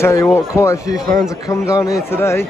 Tell you what, quite a few fans have come down here today.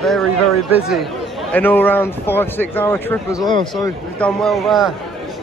Very, very busy. An all round five, six hour trip as well, so we've done well there.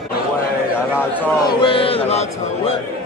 Away, the lads, away, the lads, away.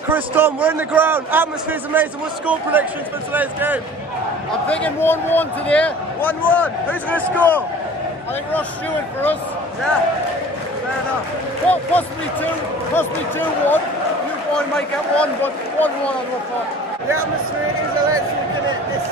Chris Tom, we're in the ground. Atmosphere's amazing. What's score predictions for today's game? I'm thinking 1-1 today. 1-1. Who's going to score? I think Ross Stewart for us. Yeah, fair enough. Well, possibly two, possibly 2-1. You boy might get one, but 1-1 on the top. The atmosphere is electric in it. This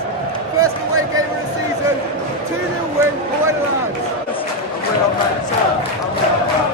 first away game of the season. 2-0 win, away the lads. And we're on that side. And we're on that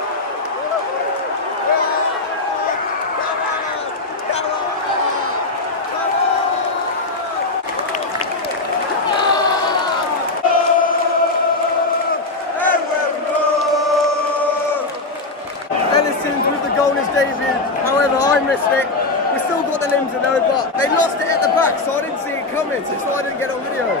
debut. However, I missed it. We still got the limbs in though, but they lost it at the back, so I didn't see it coming, so I didn't get on video.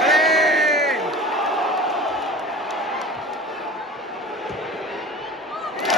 Hey!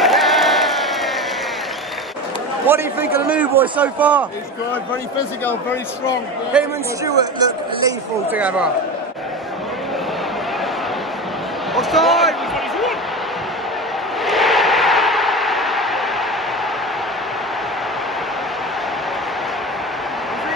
Hey! What do you think of the new boy so far? He's good, very physical, very strong. Him and Stewart look lethal together. Offside! Is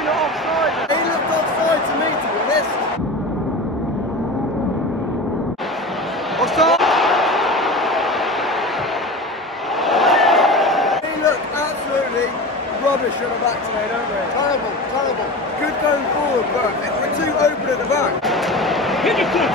offside? He looked offside to me, to be honest. Offside! They look absolutely rubbish at the back today, don't they? Terrible, terrible. Good going forward, but we're too open at the back. Hit your foot!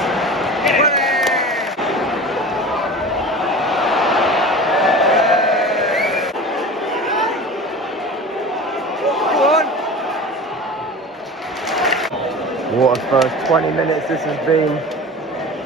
What a first 20 minutes this has been.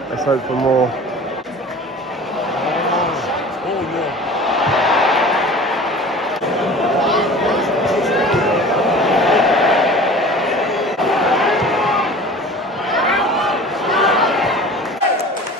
Let's hope for more.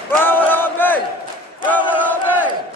Bravo on me! Bravo on me!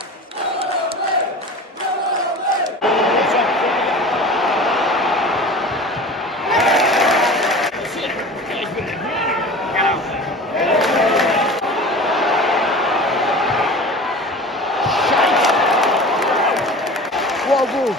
What a ball!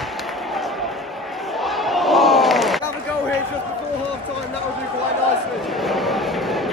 Oh, have a goal here just before half time, that will do quite nicely.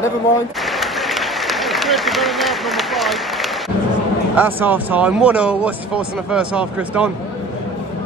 Never mind. That's half time. 1 0. What's your thoughts on the first half, Chris Don?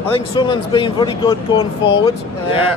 I think Sunderland's been very good going forward. uh, Yeah.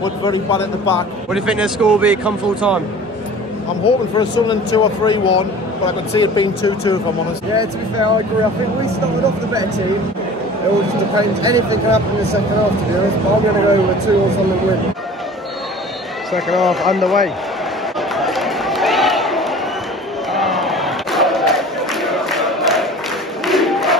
But very bad at the back. What do you think their score will be come full time? I'm hoping for a Sunderland 2 or 3 1, but I could see it being 2 2 if I'm honest. Yeah, to be fair, I agree. I think we started off the better team. It all just depends. Anything can happen in the second half, to be honest. But I'm going to go with a 2 or something win. Second half underway.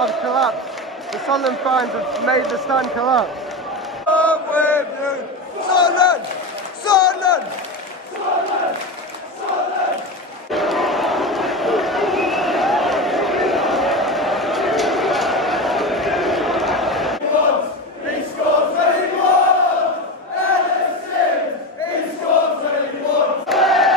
Have collapsed. The Sunderland fans have made the stand collapse.